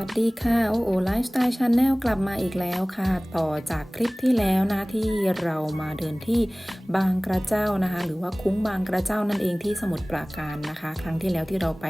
วัสดีค่ะ โอโอไลฟ์สไตล์ชาแนลกลับมาอีกแล้วค่ะ ต่อจากคลิปที่แล้วนะที่เรามาเดินที่บางกระเจ้านะคะ หรือว่าคุ้งบางกระเจ้านั่นเองที่สมุทรปราการนะคะ ครั้งที่แล้วที่เราไป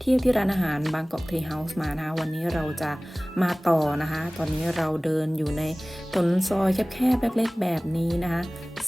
เที่ยวที่ร้านอาหารบางกอกเทเฮาส์มานะคะวันนี้เราจะมาต่อนะคะ ตอนนี้เราเดินอยู่ในถนนซอยแคบๆเล็กๆแบบนี้นะคะ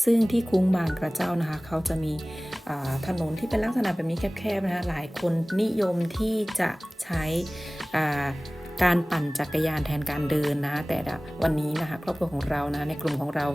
ซึ่งที่คุ้งบางกระเจ้านะคะ เขาจะมีถนนที่เป็นลักษณะแบบนี้แคบๆนะคะหลายคนนิยมที่จะใช้อ่า การปั่นจักรยานแทนการเดินนะแต่วันนี้นะคะครอบครัวของเรานะในกลุ่มของเรา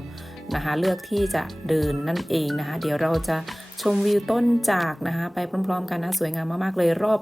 นะคะเลือกที่จะเดินนั่นเองนะคะ เดี๋ยวเราจะชมวิวต้นจากนะคะไปพร้อม ๆ กันนะสวยงามมากๆเลยรอบ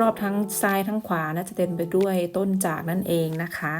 รอบๆทั้งซ้ายทั้งขวานะจะเต็มไปด้วยต้นจากนั่นเองนะคะ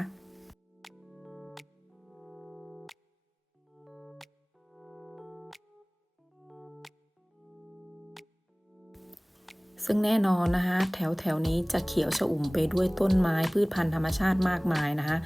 ซึ่งแน่นอนนะคะ แถวแถวนี้จะเขียวชอุ่มไปด้วยต้นไม้พืชพันธุ์ธรรมชาติมากมายนะคะ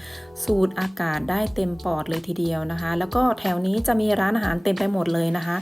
สูดอากาศได้เต็มปอดเลยทีเดียวนะคะ แล้วก็แถวนี้จะมีร้านอาหารเต็มไปหมดเลยนะคะ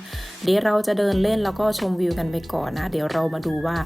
เดี๋ยวเราจะเดินเล่นแล้วก็ชมวิวกันไปก่อนนะ เดี๋ยวเรามาดูว่า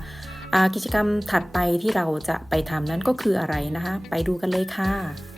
อ่ากิจกรรมถัดไปที่เราจะไปทำนั้นก็คืออะไรนะคะ ไปดูกันเลยค่ะ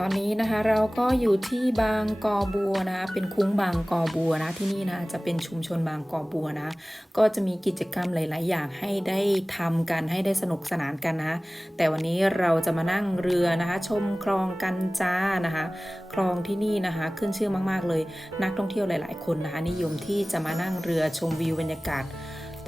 ตอนนี้นะคะเราก็อยู่ที่บางกอบัวนะเป็นคุ้งบางกอบัวนะที่นี่นะจะเป็นชุมชนบางกอบัวนะ ก็จะมีกิจกรรมหลาย ๆ อย่างให้ได้ทำกันให้ได้สนุกสนานกันนะ แต่วันนี้เราจะมานั่งเรือนะคะ ชมคลองกันจ้านะคะ คลองที่นี่นะคะขึ้นชื่อมาก ๆ เลย นักท่องเที่ยวหลาย ๆ คนนะคะ นิยมที่จะมานั่งเรือชมวิวบรรยากาศ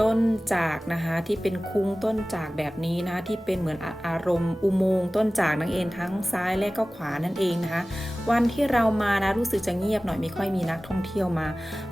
ต้นจากนะคะที่เป็นคุ้งต้นจากแบบนี้นะคะที่เป็นเหมือนอาอารมณ์อุโมงค์ต้นจากนั่นเองทั้งซ้ายและก็ขวานั่นเองนะคะ วันที่เรามานะรู้สึกจะเงียบหน่อยไม่ค่อยมีนักท่องเที่ยวมา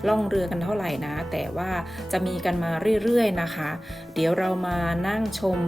ล่องเรือกันเท่าไหร่นะ แต่ว่าจะมีกันมาเรื่อยๆนะคะ เดี๋ยวเรามานั่งชม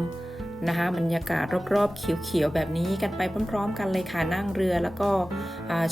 นะคะบรรยากาศรอบๆเขียวๆแบบนี้กันไปพร้อม ๆ กันเลยค่ะนั่งเรือ แล้วก็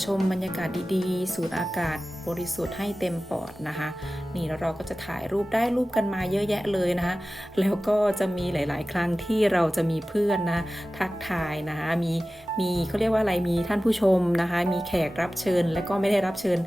ชมบรรยากาศดีๆ สูดอากาศบริสุทธิ์ให้เต็มปอดนะคะ นี่แล้วเราก็จะถ่ายรูปได้รูปกันมาเยอะแยะเลยนะคะแล้วก็จะมีหลาย ๆ ครั้งที่เราจะมีเพื่อนนะทักทายนะคะมีมีเขาเรียกว่าอะไรมีท่านผู้ชมนะคะ มีแขกรับเชิญ และก็ไม่ได้รับเชิญ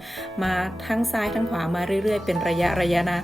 มาทั้งซ้ายทั้งขวามาเรื่อยๆ เป็นระยะระยะนะ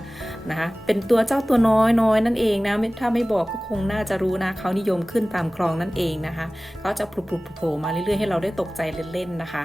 นะคะเป็นตัวเจ้าตัวน้อยน้อยนั่นเองนะถ้าไม่บอกก็คงน่าจะรู้นะเขาขานิยมขึ้นตามคลองนั่นเองนะคะเขาจะปลุกๆโผล่มาเรื่อยๆให้เราได้ตกใจเล่นๆนะคะ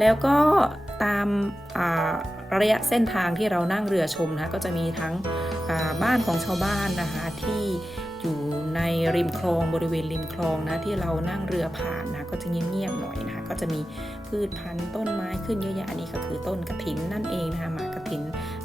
แล้วก็ตามระยะเส้นทางที่เรานั่งเรือชมนะคะก็จะมีทั้งบ้านของชาวบ้านนะคะที่อยู่ในริมคลองบริเวณริมคลองนะที่เรานั่งเรือผ่านนะก็จะเงียบๆหน่อยนะคะก็จะมีพืชพันธุ์ต้นไม้ขึ้นเยอะแยะอันนี้ก็คือต้นกระถินนั่นเองนะคะหมากกระถิน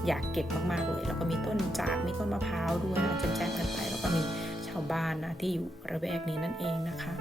อยากเก็บมากๆเลย แล้วก็มีต้นจากมีต้นมะพร้าวด้วยนะแจ้งกันไปแล้วก็มีาวบ้านนะที่อยู่ระแวกนี้นั่นเองนะคะ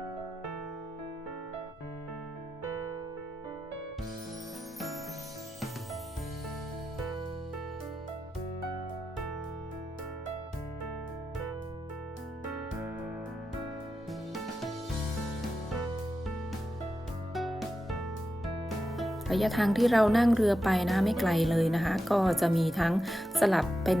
ระยะทางที่เรานั่งเรือไปนะไม่ไกลเลยนะคะ ก็จะมีทั้งสลับเป็น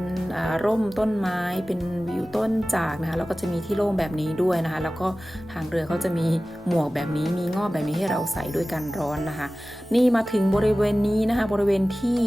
ร่มต้นไม้เป็นวิวต้นจากนะคะแล้วก็จะมีที่โล่งแบบนี้ด้วยนะคะ แล้วก็ทางเรือเขาจะมีหมวกแบบนี้มีงอบแบบนี้ให้เราใส่ด้วยกันร้อนนะคะ นี่มาถึงบริเวณนี้นะคะบริเวณที่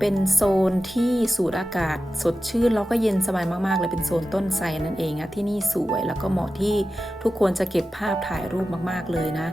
เป็นโซนที่สูดอากาศ สดชื่นแล้วก็เย็นสบายมากๆเลยเป็นโซนต้นไทรนั่นเองนะที่นี่สวยแล้วก็เหมาะที่ทุกคนจะเก็บภาพถ่ายรูปมากๆเลยนะ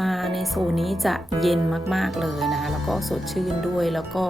มาในโซนนี้จะเย็นมากๆเลยนะคะแล้วก็สดชื่นด้วยแล้วก็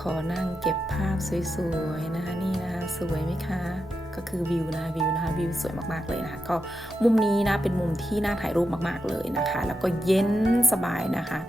ขอนั่งเก็บภาพสวยๆนะคะนี่นะคะสวยไหมคะ ก็คือวิวนะวิวนะคะวิวสวยมากๆเลยนะคะก็มุมนี้นะเป็นมุมที่น่าถ่ายรูปมากๆเลยนะคะ แล้วก็เย็นสบายนะคะ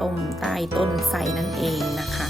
ต้มใต้ต้นไทรนั่นเองนะคะ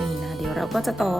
นี่นะเดี๋ยวเราก็จะต่อ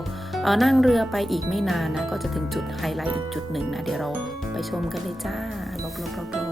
เออนั่งเรือไปอีกไม่นานนะก็จะถึงจุดไฮไลท์อีกจุดหนึ่งนะเดี๋ยวเราไปชมกันเลยจ้าลบลบลบลบ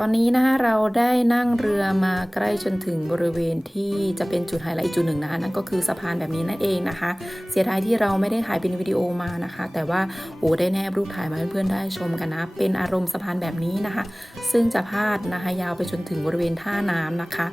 ตอนนี้นะคะเราได้นั่งเรือมาใกล้จนถึงบริเวณที่จะเป็นจุดไฮไลท์อีกจุดหนึ่งนะคะนั่นก็คือสะพานแบบนี้นั่นเองนะคะ เสียดายที่เราไม่ได้ถ่ายเป็นวิดีโอมานะคะ แต่ว่าโอ้ได้แนบรูปถ่ายมาให้เพื่อนๆได้ชมกันนะ เป็นอารมณ์สะพานแบบนี้นะคะ ซึ่งจะพาดนะคะยาวไปจนถึงบริเวณท่าน้ำนะคะ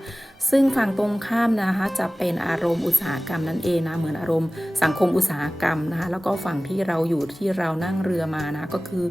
ซึ่งฝั่งตรงข้ามนะคะจะเป็นอารมณ์อุตสาหกรรมนั่นเองนะเหมือนอารมณ์สังคมอุตสาหกรรมนะคะแล้วก็ฝั่งที่เราอยู่ที่เรานั่งเรือมานะก็คือ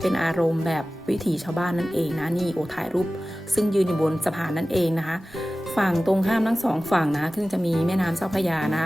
เป็นอารมณ์แบบ วิถีชาวบ้านนั่นเองนะนี่โอถ่ายรูป ซึ่งยืนอยู่บนสะพานนั่นเองนะคะ ฝั่งตรงข้ามทั้งสองฝั่งนะซึ่งจะมีแม่น้ำเจ้าพระยานะ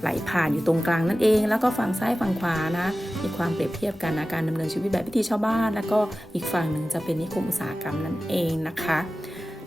ไหลผ่านอยู่ตรงกลางนั่นเอง แล้วก็ฝั่งซ้ายฝั่งขวานะมีความเปรียบเทียบกันนะการดำเนินชีวิตแบบวิถีชาวบ้าน แล้วก็อีกฝั่งหนึ่งจะเป็นนิคมอุตสาหกรรมนั่นเองนะคะ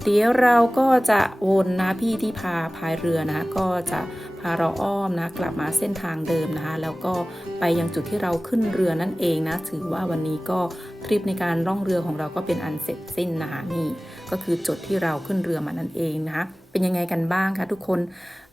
เดี๋ยวเราก็จะวนนะพี่ที่พาพายเรือนะ ก็จะพาเราอ้อมนะ กลับมาเส้นทางเดิมนะคะ แล้วก็ไปยังจุดที่เราขึ้นเรือนั่นเองนะ ถือว่าวันนี้ก็ทริปในการล่องเรือของเราก็เป็นอันเสร็จสิ้นนะคะนี่ก็คือจุดที่เราขึ้นเรือมานั่นเองนะคะเป็นยังไงกันบ้างคะทุกคน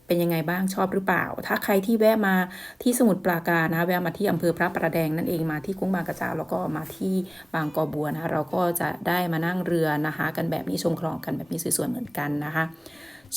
เป็นยังไงบ้างชอบหรือเปล่า ถ้าใครที่แวะมาที่สมุทรปราการนะแวะมาที่อำเภอพระประแดงนั่นเองมาที่คุ้งบางกระเจ้าแล้วก็มาที่บางกอบัวนะคะเราก็จะได้มานั่งเรือนะคะ กันแบบนี้ชมคลองกันแบบนี้สวยๆเหมือนกันนะคะ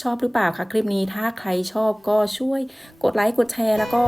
ชอบหรือเปล่าคะคลิปนี้ถ้าใครชอบก็ช่วยกดไลค์กดแชร์ แล้วก็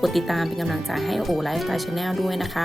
กดติดตามเป็นกำลังใจให้โอไลฟ์สไตล์ชาแนลด้วยนะคะ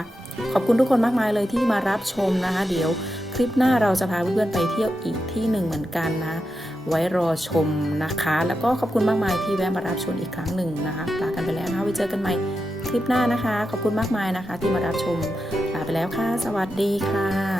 ขอบคุณทุกคนมากมายเลยที่มารับชมนะคะ เดี๋ยวคลิปหน้าเราจะพาเพื่อนๆไปเที่ยวอีกที่หนึ่งเหมือนกันนะ ไว้รอชมนะคะ แล้วก็ขอบคุณมากมายที่แวะมารับชมอีกครั้งหนึ่งนะคะลากันไปแล้วนะคะไว้เจอกันใหม่คลิปหน้านะคะ ขอบคุณมากมายนะคะ ที่มารับชมลาไปแล้วค่ะ สวัสดีค่ะ